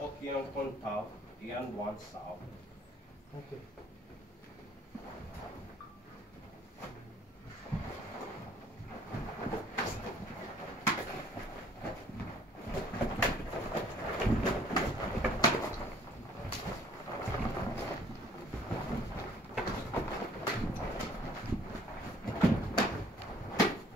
Hokkien Konta, and one South. Okay.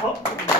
Oh.